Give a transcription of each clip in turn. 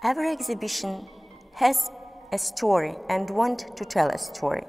Every exhibition has a story and want to tell a story.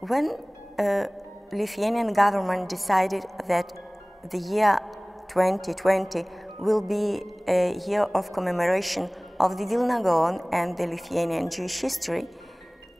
When uh, Lithuanian government decided that the year 2020 will be a year of commemoration of the Vilna Gaon and the Lithuanian Jewish history,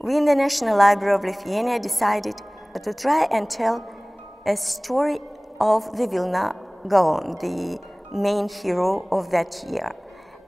we in the National Library of Lithuania decided to try and tell a story of the Vilna Gaon, the main hero of that year.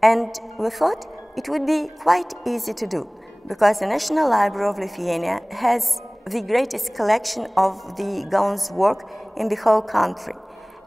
And we thought it would be quite easy to do because the National Library of Lithuania has the greatest collection of the Gaon's work in the whole country.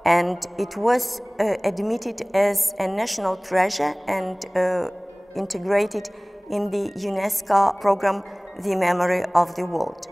And it was uh, admitted as a national treasure and uh, integrated in the UNESCO program, The Memory of the World.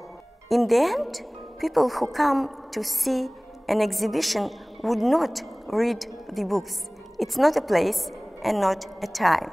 In the end, people who come to see an exhibition would not read the books. It's not a place and not a time.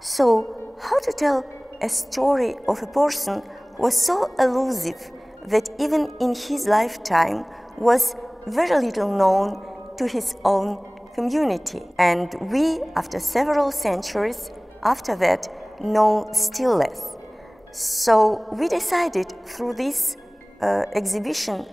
So, how to tell a story of a person who was so elusive that even in his lifetime was very little known to his own community. And we, after several centuries after that, know still less. So we decided through this uh, exhibition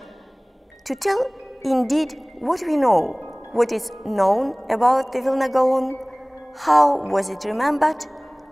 to tell indeed what we know, what is known about the Vilna Gaon, how was it remembered,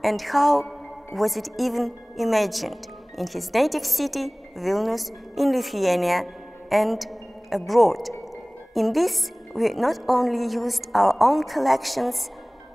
and how was it even imagined in his native city, Vilnius, in Lithuania, and abroad. In this, we not only used our own collections,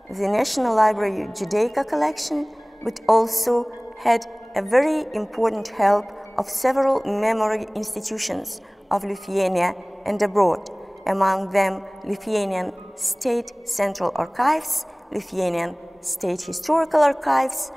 the National Library Judaica collection, but also had a very important help of several memory institutions of Lithuania and abroad, among them Lithuanian State Central Archives, Lithuanian State Historical Archives,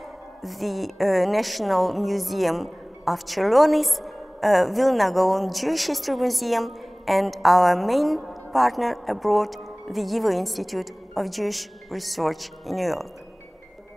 the uh, National Museum of Čiurlionis, uh, Vilna Gaon Jewish History Museum, and our main partner abroad, the YIVO Institute of Jewish Research in New York.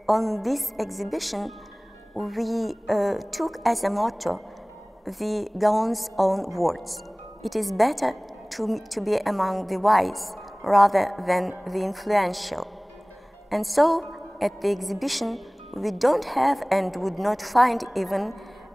On this exhibition, we uh, took as a motto the Gaon's own words. It is better to, to be among the wise rather than the influential. And so, at the exhibition, we don't have and would not find even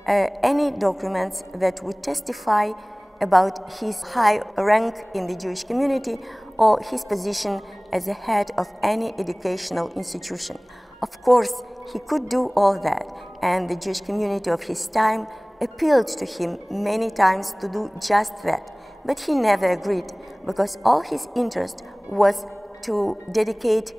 uh, any documents that would testify about his high rank in the Jewish community or his position as a head of any educational institution. Of course, he could do all that, and the Jewish community of his time appealed to him many times to do just that. But he never agreed because all his interest was to dedicate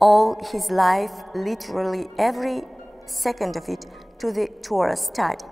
all his life, literally every second of it, to the Torah study.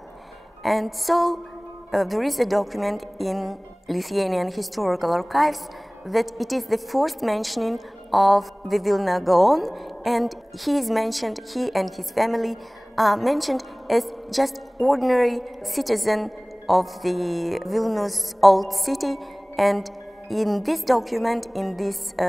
And so uh, there is a document in Lithuanian Historical Archives that it is the first mentioning of the Vilna Gaon, and he is mentioned, he and his family are mentioned as just ordinary citizen of the Vilnius old city, and in this document, in this uh,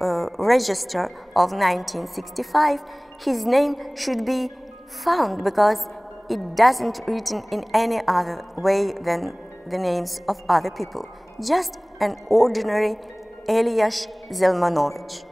uh, register of 1965, his name should be found because it doesn't written in any other way than the names of other people. Just an ordinary Elias Zelmanovich.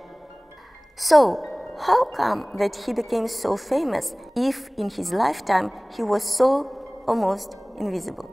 So, how come that he became so famous if in his lifetime he was so almost invisible?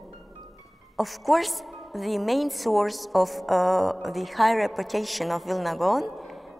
Of course, the main source of uh, the high reputation of Vilna Gaon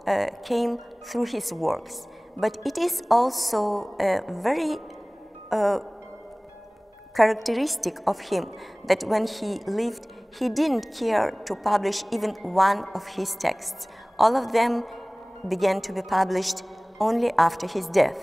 uh, came through his works, but it is also very uh, characteristic of him that when he lived, he didn't care to publish even one of his texts. All of them began to be published only after his death.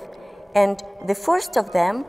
And the first of them,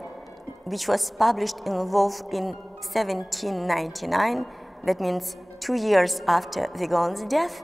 which was published in Lvov in 1799, that means two years after the death,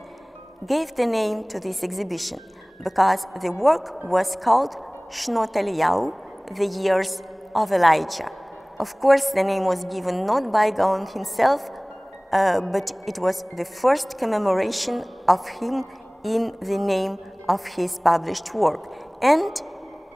gave the name to this exhibition because the work was called Shenot Eliyahu, the years of Elijah. Of course, the name was given not by Gaon himself, uh, but it was the first commemoration of him in the name of his published work. And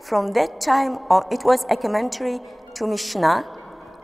from that time on, it was a commentary to Mishnah,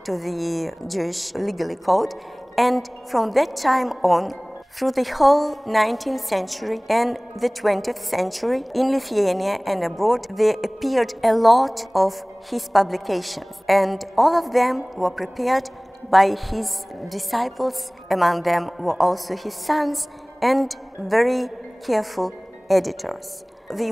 to the Jewish legal code, and from that time on, Through the whole 19th century and the 20th century, in Lithuania and abroad, there appeared a lot of his publications, and all of them were prepared by his disciples. Among them were also his sons and very careful editors. The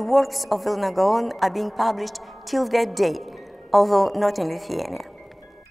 works of Vilna Gaon are being published till that day, although not in Lithuania.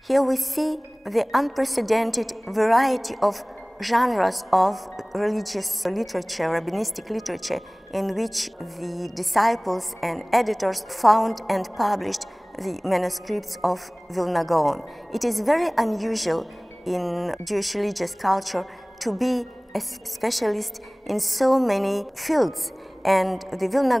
Here we see the unprecedented variety of genres of religious literature, rabbinistic literature, in which the disciples and editors found and published the manuscripts of Vilna Gaon. It is very unusual in Jewish religious culture to be a specialist in so many fields, and the Vilna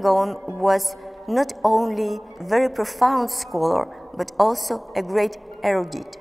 Gaon was not only a very profound scholar, but also a great erudite.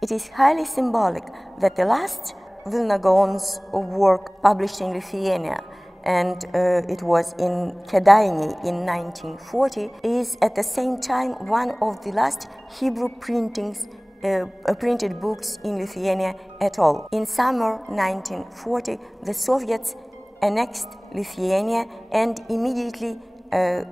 It is highly symbolic that the last Vilna Gaon's work published in Lithuania and uh, it was in Kėdainiai in 1940, is at the same time one of the last Hebrew printings, uh, uh, printed books in Lithuania at all. In summer 1940, the Soviets annexed Lithuania and immediately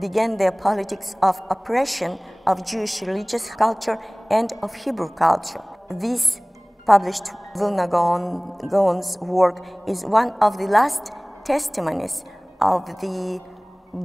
began their politics of oppression of Jewish religious culture and of Hebrew culture. This published Vilna Gaon's work is one of the last testimonies of the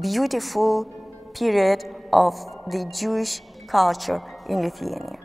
beautiful period of the Jewish culture in Lithuania.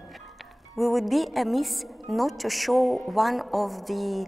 We would be amiss not to show one of the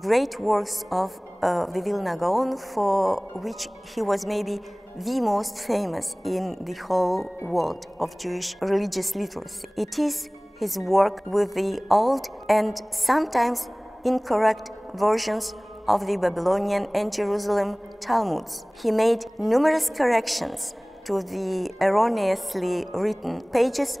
great works of uh, the Vilna Gaon for which he was maybe the most famous in the whole world of Jewish religious literacy. It is his work with the old and sometimes incorrect versions of the Babylonian and Jerusalem Talmuds. He made numerous corrections to the erroneously written pages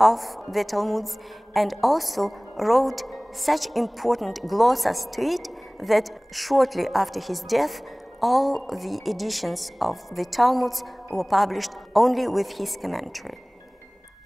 of the Talmuds and also wrote such important glosses to it that shortly after his death all the editions of the Talmuds were published only with his commentary.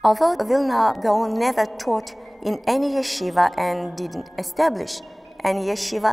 Although Vilna Gaon never taught in any yeshiva and didn't establish any yeshiva,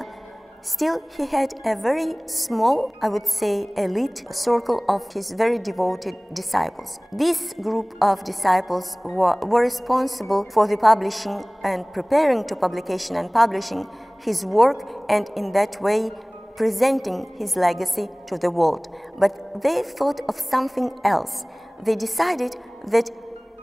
still he had a very small, I would say, elite circle of his very devoted disciples. This group of disciples were, were responsible for the publishing and preparing to publication and publishing his work and in that way presenting his legacy to the world. But they thought of something else. They decided that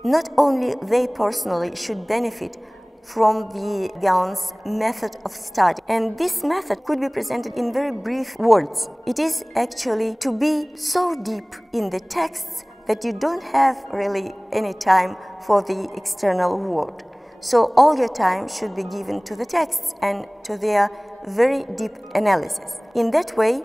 not only they personally should benefit from the Gaon's method of study. And this method could be presented in very brief words. It is actually to be so deep in the texts that you don't have really any time for the external world. So all your time should be given to the texts and to their very deep analysis. In that way,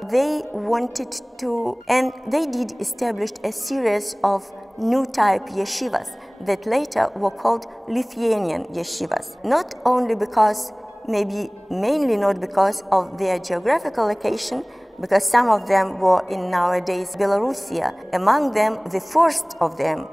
they wanted to, and they did establish a series of new type yeshivas that later were called Lithuanian yeshivas. Not only because, maybe mainly not because of their geographical location, because some of them were in nowadays Belarusia. Among them, the first of them,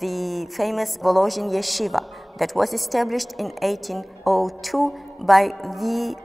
the famous Volozhin yeshiva, that was established in 1802 by the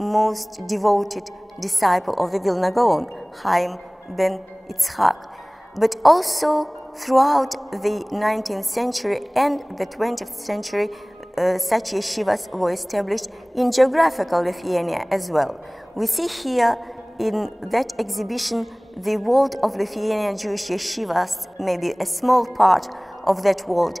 most devoted disciple of the Vilna Gaon, Chaim ben Yitzhak. But also throughout the 19th century and the 20th century, uh, such yeshivas were established in geographical Lithuania as well. We see here in that exhibition the world of Lithuanian Jewish yeshivas, maybe a small part of that world.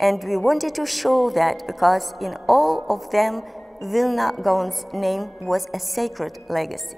And we wanted to show that because in all of them, Vilna Gaon's name was a sacred legacy.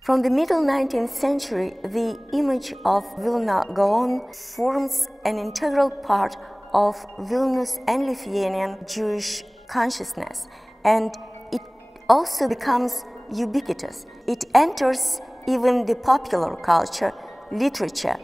From the middle 19th century, the image of Vilna Gaon forms an integral part of Vilnius and Lithuanian Jewish consciousness, and it also becomes ubiquitous. It enters even the popular culture, literature,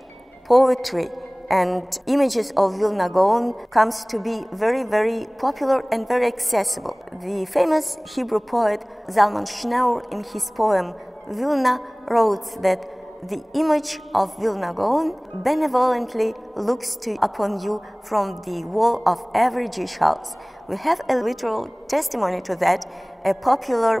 poetry, and images of Vilna Gaon comes to be very, very popular and very accessible. The famous Hebrew poet Zalman Shneur in his poem Vilna wrote that the image of Vilna Gaon benevolently looks to, upon you from the wall of every Jewish house. We have a literal testimony to that, a popular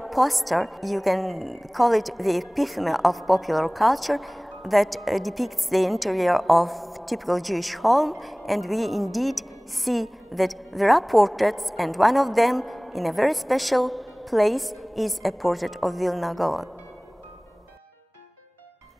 poster, you can call it the epitome of popular culture, that uh, depicts the interior of typical Jewish home, and we indeed see that there are portraits, and one of them, in a very special place, is a portrait of Vilna Gaon.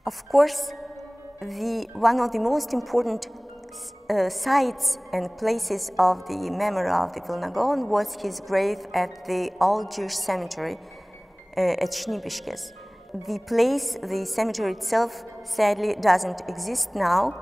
Of course, the, one of the most important uh, sites and places of the memory of the Vilna Gaon was his grave at the Old Jewish Cemetery uh, at Shnipiškės. The place, the cemetery itself, sadly doesn't exist now,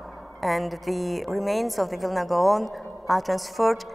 and the remains of the Vilna Gaon are transferred,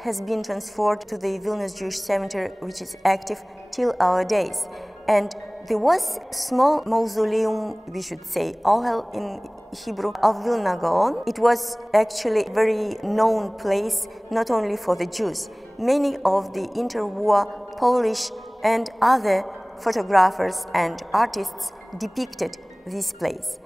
has been transferred to the Vilnius Jewish Cemetery, which is active till our days. And there was small mausoleum, we should say, ohel in Hebrew, of Vilna Gaon. It was actually a very known place, not only for the Jews. Many of the interwar Polish and other photographers and artists depicted this place.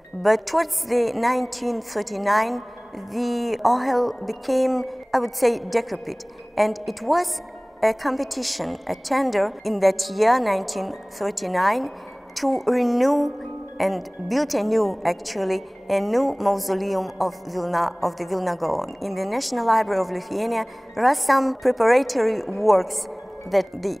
But towards the 1939, the ohel became, I would say, decrepit, and it was a competition, a tender in that year, 1939, to renew and build a new, actually, a new mausoleum of Vilna, of the Vilna Gaon. In the National Library of Lithuania, there are some preparatory works that the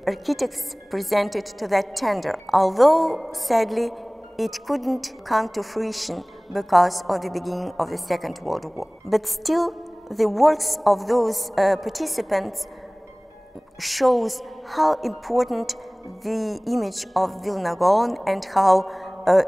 architects presented to that tender, although sadly it couldn't come to fruition because of the beginning of the Second World War. But still, the works of those uh, participants shows how important the image of Vilna Gaon and how uh,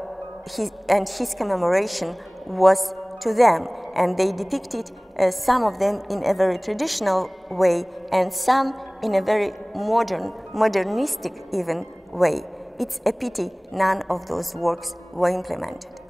his, and his commemoration was to them. And they depicted uh, some of them in a very traditional way and some in a very modern, modernistic even way. It's a pity none of those works were implemented.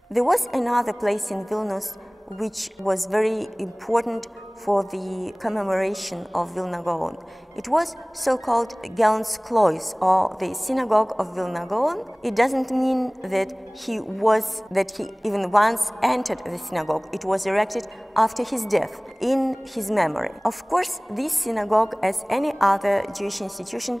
There was another place in Vilnius which was very important for the commemoration of Vilna Gaon. It was so-called Gaon's Klois, or the synagogue of Vilna Gaon. It doesn't mean that he was, that he even once entered the synagogue. It was erected after his death, in his memory. Of course, this synagogue, as any other Jewish institution,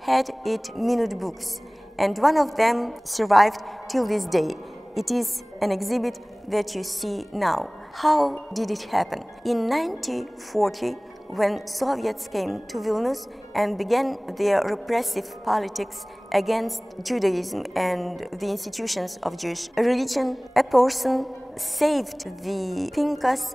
had its minute books, and one of them survived till this day. It is an exhibit that you see now. How did it happen? In 1940, when Soviets came to Vilnius and began their repressive politics against Judaism and the institutions of Jewish religion, a person saved the Pinkas,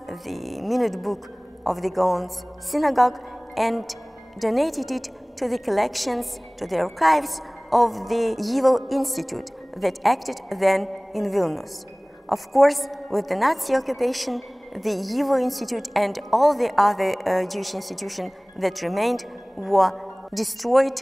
the minute book of the Gaon's synagogue, and donated it to the collections, to the archives of the YIVO Institute that acted then in Vilnius. Of course, with the Nazi occupation, the YIVO Institute and all the other uh, Jewish institutions that remained were destroyed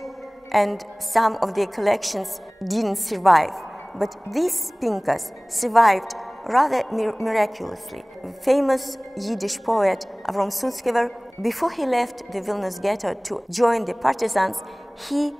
and some of their collections didn't survive. But these Pinkas survived rather mir miraculously. Famous Yiddish poet Avrom Sutzkever, before he left the Vilnius ghetto to join the partisans, he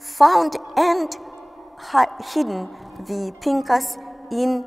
found and hidden the Pinkas in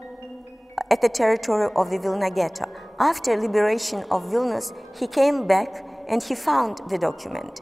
at the territory of the Vilna Ghetto. After liberation of Vilnius, he came back and he found the document.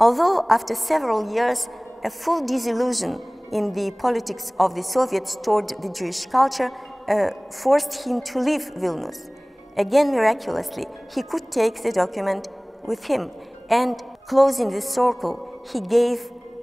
Although after several years, a full disillusion in the politics of the Soviets toward the Jewish culture uh, forced him to leave Vilnius. Again, miraculously, he could take the document with him, and closing the circle, he gave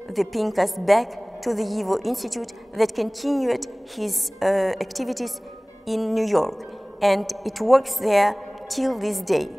the Pinkas back to the YIVO Institute that continued his uh, activities in New York, and it works there till this day.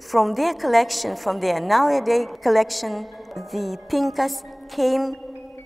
From their collection, from their nowadays collection, the Pinkas came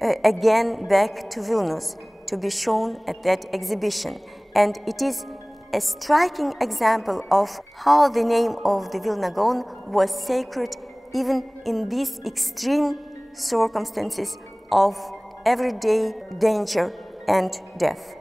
uh, again back to Vilnius to be shown at that exhibition. And it is a striking example of how the name of the Vilna Gaon was sacred even in these extreme circumstances of everyday danger and death.